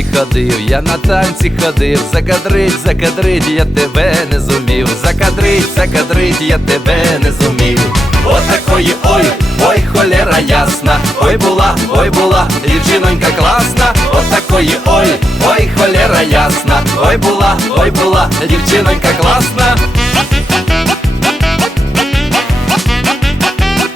танці ходив, я на танці ходив, закадрить, закадрить, я тебе не зумів, закадрить, закадрить, я тебе не зумів. Отакої ой, ой, холера ясна, ой була, ой була, дівчинонька класна, отакої ой, ой, холера ясна, ой була, ой була, дівчинонька класна.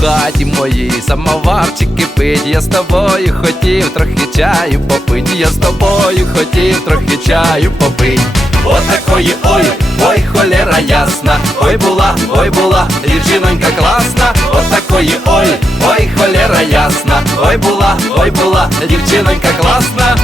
У хаті моїй самоварчик кипить, я з тобою хотів трохи чаю попить, я з тобою хотів трохи чаю попить. Отакої ой, ой, холера ясна, ой була, ой була, дівчинонька класна, отакої ой, ой, холера ясна, ой була, ой була, дівчинонька класна.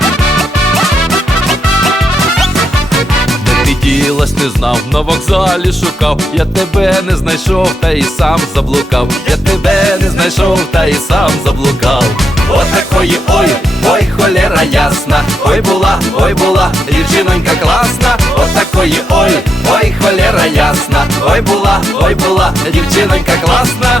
Не знав, на вокзалі шукав, я тебе не знайшов, та і сам заблукав, я тебе не знайшов, та і сам заблукав. Отакої ой, ой, холера ясна, ой була, ой була, дівчинонька класна, отакої ой, ой, холера ясна, ой була, ой була, дівчинонька класна.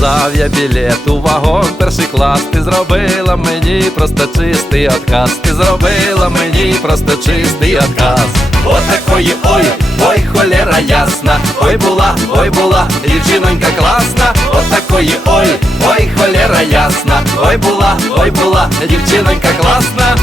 Заказав я білет у вагон перший клас, ти зробила мені просто чистий отказ, ти зробила мені просто чистий отказ. Отакої ой, ой, холера ясна, ой була, ой була, дівчинонька класна, отакої ой, ой, холера ясна, ой була, ой була, дівчинонька класна.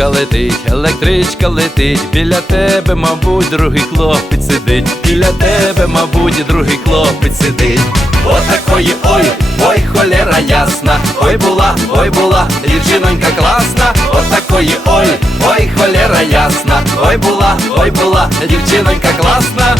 Електричка летить, електричка летить, біля тебе, мабуть, другий хлопець сидить, біля тебе, мабуть, другий хлопець сидить. Отакої ой, ой, холера ясна, ой була, ой була, дівчинонька класна, отакої ой, ой, холера ясна, ой була, ой була, дівчинонька класна.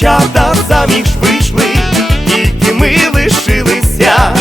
Дівчата заміж вийшли, тільки ми лишилися,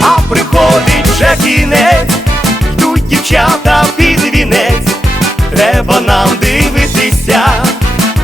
а приходить вже кінець, йдуть дівчата під вінець, треба нам дивитися,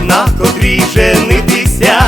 на котрій женитися,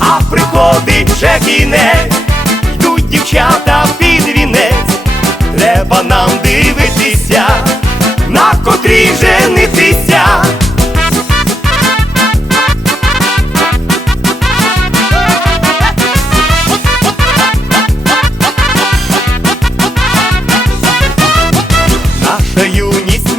а приходить вже кінець, йдуть дівчата під вінець. Треба нам дивитися, на котрій женитися.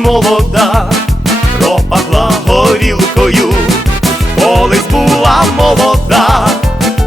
Молода, пропахла горілкою, колись була молода,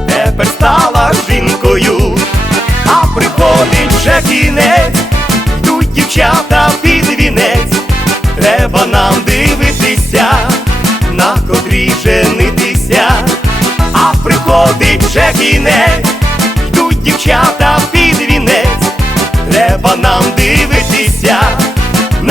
тепер стала жінкою, а приходить вже кінець, йдуть дівчата під вінець, треба нам дивитися, на котрій женитися, а приходить вже кінець, йдуть дівчата під вінець, треба нам дивитися,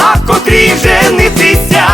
на котрій женитися.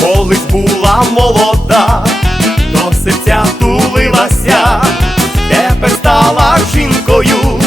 Колись була молода, до серця тулилася, тепер стала жінкою,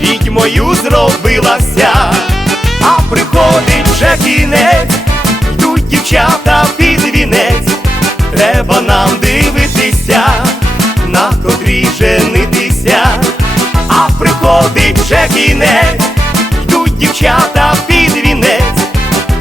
відьмою зробилася, а приходить вже кінець, дівчата під вінець, треба нам дивитися, на котрій женитися, а приходить вже кінець, йдуть дівчата під вінець,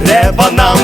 треба нам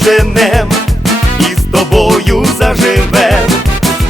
проженем і з тобою заживем.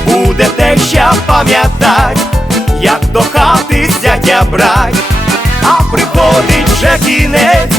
Буде теща пам'ятать, як до хати зятя брать, а приходить вже кінець,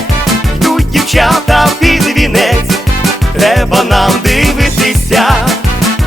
йдуть дівчата під вінець, треба нам дивитися,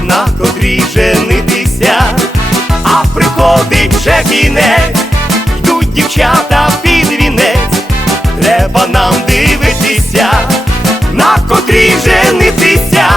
на котрій женитися, а приходить вже кінець, йдуть дівчата женитися.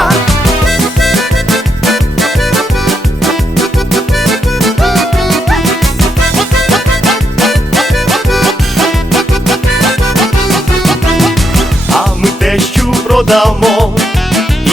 А ми тещу продамо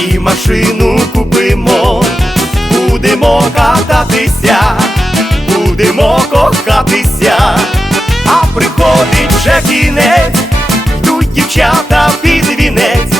і машину купимо, будемо кататися, будемо кохатися, а приходить вже кінець, йдуть дівчата під вінець,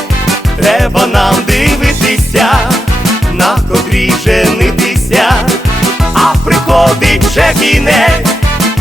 треба нам дивитися, на котрій женитися, а приходить вже кінець,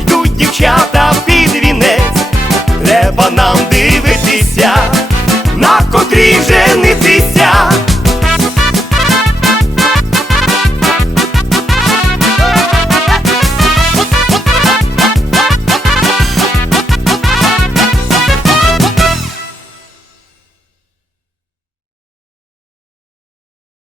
йдуть дівчата під вінець, треба нам дивитися, на котрій женитися.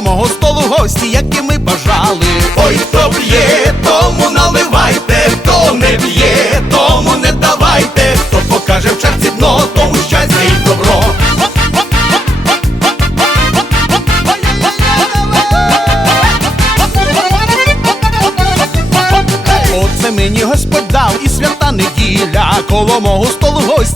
Мого столу гості, які ми бажали.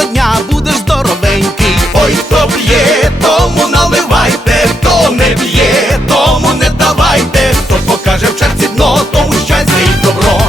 До дня, будеш здоровенький. Ой, хто б'є, тому наливайте, хто не б'є, тому не давайте, хто покаже в черці дно, тому щастя і добро.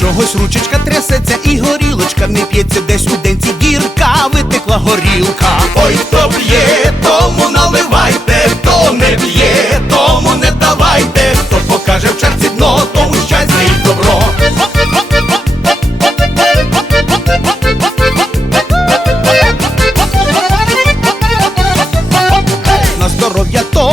Чогось ручечка трясеться і горілочка не п'ється, десь у денці дірка, витекла горілка. Ой, хто б'є, тому наливайте, хто не б'є,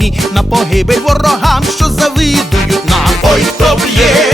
самі на погибель ворогам, що завидують нам. Ой, хто б'є